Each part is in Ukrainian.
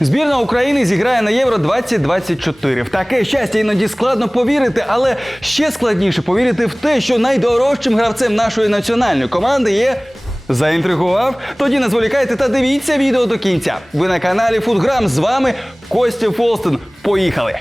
Збірна України зіграє на Євро 2024. В таке щастя іноді складно повірити, але ще складніше повірити в те, що найдорожчим гравцем нашої національної команди є. Заінтригував? Тоді не зволікайте та дивіться відео до кінця. Ви на каналі Фудграм. З вами Костя Фолстен. Поїхали!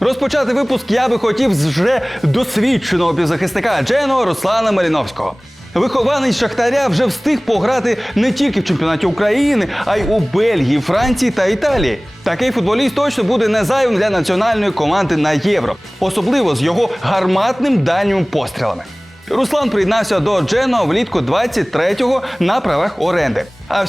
Розпочати випуск я би хотів з вже досвідченого півзахисника Дженого Руслана Маліновського. Вихованець Шахтаря вже встиг пограти не тільки в чемпіонаті України, а й у Бельгії, Франції та Італії. Такий футболіст точно буде не зайвим для національної команди на євро, особливо з його гарматним дальнім пострілами. Руслан приєднався до Джено влітку 23-го на правах оренди, а в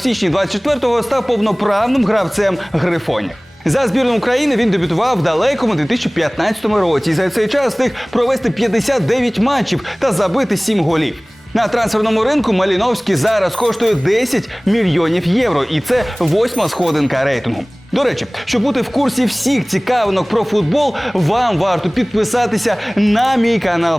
січні 24-го став повноправним гравцем грифонів. За збірну України він дебютував в далекому 2015 році. і За цей час встиг провести 59 матчів та забити 7 голів. На трансферному ринку Маліновський зараз коштує 10 мільйонів євро, і це восьма сходинка рейтингу. До речі, щоб бути в курсі всіх цікавинок про футбол, вам варто підписатися на мій канал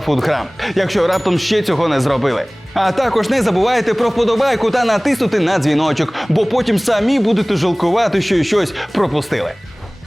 Фудграм, якщо раптом ще цього не зробили. А також не забувайте про вподобайку та натиснути на дзвіночок, бо потім самі будете жалкувати, що щось пропустили.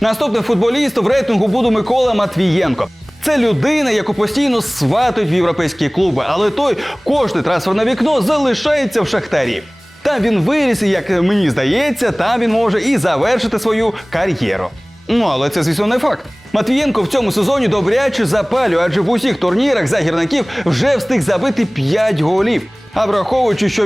Наступним футболістом в рейтингу буде Микола Матвієнко. Це людина, яку постійно сватують в європейські клуби, але той кожне трансферне вікно залишається в шахтарі. Там він виріс, і як мені здається, там він може і завершити свою кар'єру. Ну, але це, звісно, не факт. Матвієнко в цьому сезоні добряче запалює, адже в усіх турнірах за гірників вже встиг забити 5 голів. А враховуючи, що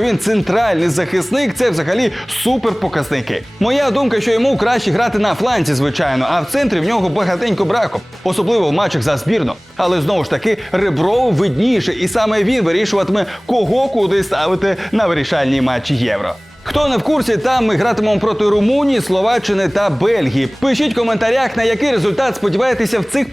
він центральний захисник, це взагалі супер показники. Моя думка, що йому краще грати на фланці, звичайно, а в центрі в нього багатенько браку, особливо в матчах за збірну. Але знову ж таки, Ребров видніше, і саме він вирішуватиме, кого куди ставити на вирішальні матчі євро. Хто не в курсі, там ми гратимемо проти Румунії, Словаччини та Бельгії. Пишіть в коментарях, на який результат сподіваєтеся в цих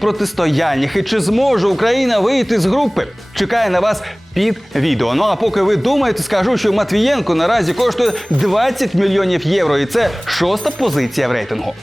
протистояннях і чи зможе Україна вийти з групи. Чекаю на вас під відео. Ну а поки ви думаєте, скажу, що Матвієнко наразі коштує 20 мільйонів євро, і це шоста позиція в рейтингу.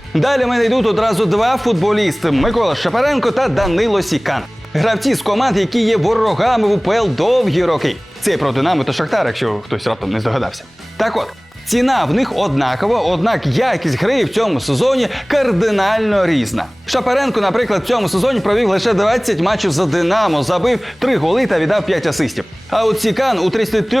Далі мене йдуть одразу два футболісти: Микола Шапаренко та Данило Сікан. Гравці з команд, які є ворогами в УПЛ довгі роки. Це про Динамо та Шахтар, якщо хтось раптом не здогадався. Так от. Ціна в них однакова, однак якість гри в цьому сезоні кардинально різна. Шапаренко, наприклад, в цьому сезоні провів лише 20 матчів за Динамо, забив 3 голи та віддав 5 асистів. А от Сікан у 33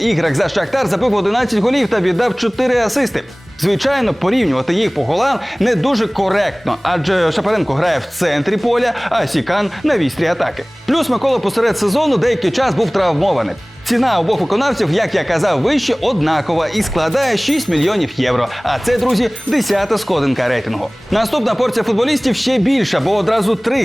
іграх за Шахтар забив 11 голів та віддав 4 асисти. Звичайно, порівнювати їх по голам не дуже коректно, адже Шапаренко грає в центрі поля, а Сікан на вістрі атаки. Плюс Микола посеред сезону деякий час був травмований. Ціна обох виконавців, як я казав, вище однакова і складає 6 мільйонів євро. А це, друзі, 10-та сходинка рейтингу. Наступна порція футболістів ще більша, бо одразу три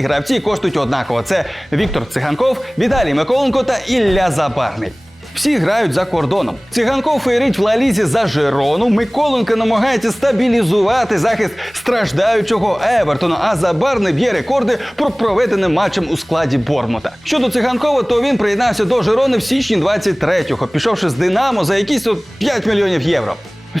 гравці коштують однаково. Це Віктор Циганков, Віталій Миколенко та Ілля Забарний. Всі грають за кордоном. Циганков феєрить в Лалізі за Жерону. Миколенко намагається стабілізувати захист страждаючого Евертона, а Забарний б'є рекорди про проведеним матчем у складі Бормута. Щодо циганкова, то він приєднався до Жерони в січні 23-го, пішовши з Динамо за якісь от 5 мільйонів євро. В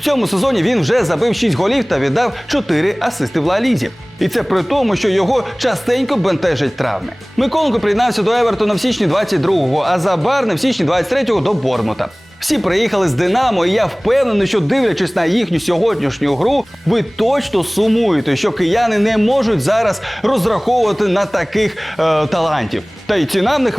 цьому сезоні він вже забив 6 голів та віддав 4 асисти в Ла-Лізі. І це при тому, що його частенько бентежать травми. Миколенко приєднався до Евертона в січні 22-го, а Забарний в січні 23-го до Бормута. Всі приїхали з Динамо, і я впевнений, що дивлячись на їхню сьогоднішню гру, ви точно сумуєте, що кияни не можуть зараз розраховувати на таких е, талантів. Та й ціна в них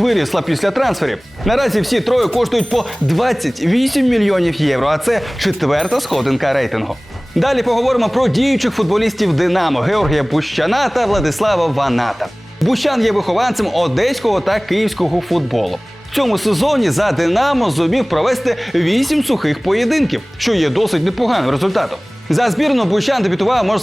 вирісла після трансферів. Наразі всі троє коштують по 28 мільйонів євро, а це четверта сходинка рейтингу. Далі поговоримо про діючих футболістів Динамо Георгія Бущана та Владислава Ваната. Бущан є вихованцем одеського та київського футболу. Цьому сезоні за Динамо зумів провести 8 сухих поєдинків, що є досить непоганим результатом. За збірну Бущан дебютував, можна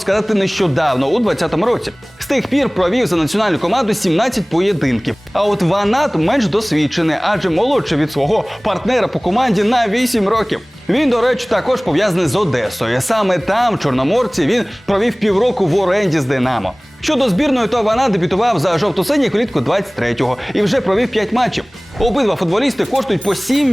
сказати, нещодавно, у 2020 році. З тих пір провів за національну команду 17 поєдинків. А от Ванат менш досвідчений, адже молодший від свого партнера по команді на 8 років. Він, до речі, також пов'язаний з Одесою. Саме там, в Чорноморці, він провів півроку в оренді з Динамо. Щодо збірної, то вона дебютував за жовто-синіх влітку 23-го і вже провів 5 матчів. Обидва футболісти коштують по 7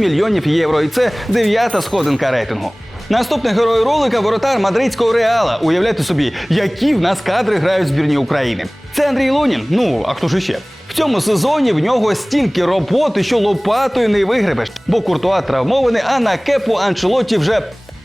мільйонів євро, і це дев'ята сходинка рейтингу. Наступний герой ролика воротар мадридського реала. Уявляйте собі, які в нас кадри грають збірні України. Це Андрій Лунін. Ну а хто ж іще? В цьому сезоні в нього стільки роботи, що лопатою не вигребеш, бо куртуа травмований, а на кепу Анчелоті вже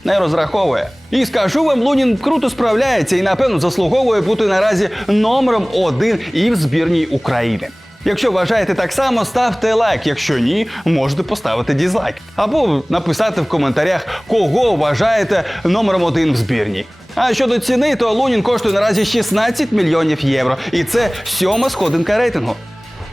не розраховує. І скажу вам, Лунін круто справляється і напевно заслуговує бути наразі номером один і в збірній України. Якщо вважаєте так само, ставте лайк. Якщо ні, можете поставити дізлайк. Або написати в коментарях, кого вважаєте номером один в збірній. А щодо ціни, то Лунін коштує наразі 16 мільйонів євро. І це сьома сходинка рейтингу.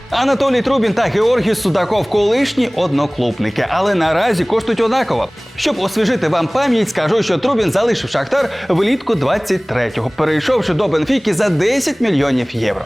Анатолій Трубін та Георгій Судаков колишні одноклубники, але наразі коштують однаково. Щоб освіжити вам пам'ять, скажу, що Трубін залишив Шахтар влітку 23-го, перейшовши до Бенфіки за 10 мільйонів євро.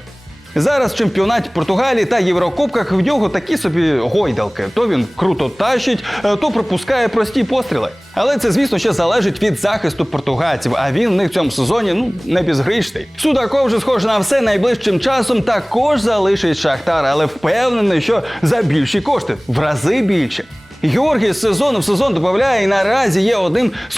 Зараз в чемпіонаті Португалії та Єврокубках в нього такі собі гойдалки. То він круто тащить, е, то пропускає прості постріли. Але це, звісно, ще залежить від захисту португальців, а він в них в цьому сезоні ну не безгрішний. Судаков же схоже на все найближчим часом також залишить Шахтар, але впевнений, що за більші кошти в рази більше. Георгій з сезону в сезон додає і наразі є одним з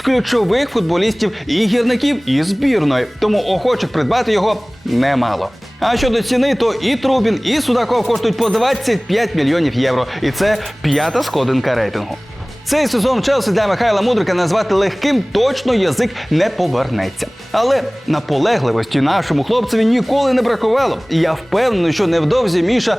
ключових футболістів і гірників, і збірної. Тому охочих придбати його немало. А щодо ціни, то і Трубін, і Судаков коштують по 25 мільйонів євро. І це п'ята сходинка рейтингу. Цей сезон Челсі для Михайла Мудрика назвати легким точно язик не повернеться. Але наполегливості нашому хлопцеві ніколи не бракувало. І я впевнений, що невдовзі Міша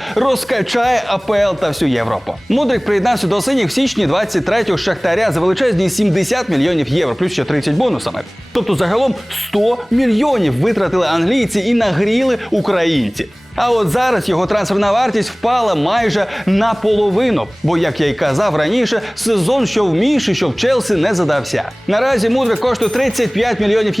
розкачає АПЛ та всю Європу. Мудрик приєднався до синіх в січні 23-го Шахтаря за величезні 70 мільйонів євро, плюс ще 30 бонусами. Тобто загалом 100 мільйонів витратили англійці і нагріли українці. А от зараз його трансферна вартість впала майже наполовину. Бо, як я й казав раніше, сезон, що в Міші, що в Челсі, не задався. Наразі Мудрик коштує 35 мільйонів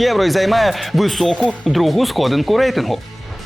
євро і займає високу другу сходинку рейтингу.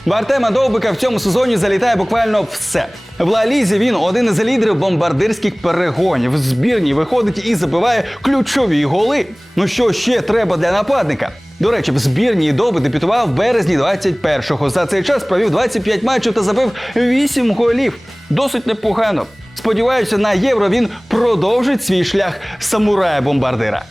В Артема Довбика в цьому сезоні залітає буквально все. В Ла Лізі він один із лідерів бомбардирських перегонів. В збірні виходить і забиває ключові голи. Ну що ще треба для нападника? До речі, в збірній доби дебютував в березні 21-го. За цей час провів 25 матчів та забив 8 голів. Досить непогано. Сподіваюся, на євро він продовжить свій шлях самурая-бомбардира.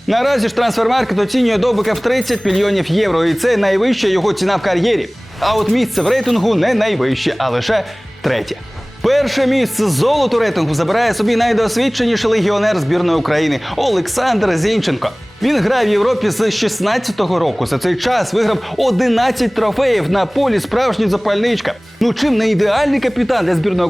Наразі ж трансфермаркет оцінює Довбика в 30 мільйонів євро, і це найвища його ціна в кар'єрі. А от місце в рейтингу не найвище, а лише третє. Перше місце золоту рейтингу забирає собі найдосвідченіший легіонер збірної України Олександр Зінченко. Він грає в Європі з 16-го року. За цей час виграв 11 трофеїв на полі справжній запальничка. Ну чим не ідеальний капітан для збірної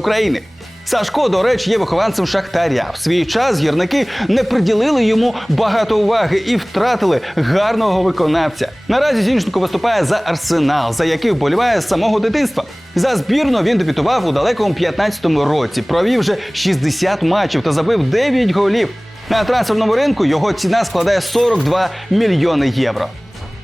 України? Сашко, до речі, є вихованцем Шахтаря. В свій час гірники не приділили йому багато уваги і втратили гарного виконавця. Наразі Зінченко виступає за арсенал, за який вболіває з самого дитинства. За збірну він дебютував у далекому 15-му році, провів вже 60 матчів та забив 9 голів. На трансферному ринку його ціна складає 42 мільйони євро.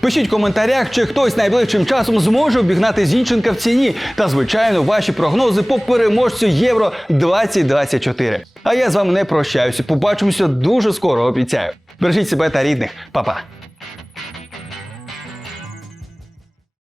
Пишіть в коментарях, чи хтось найближчим часом зможе обігнати Зінченка в ціні. Та, звичайно, ваші прогнози по переможцю Євро 2024. А я з вами не прощаюся. Побачимося дуже скоро, обіцяю. Бережіть себе та рідних. Па-па!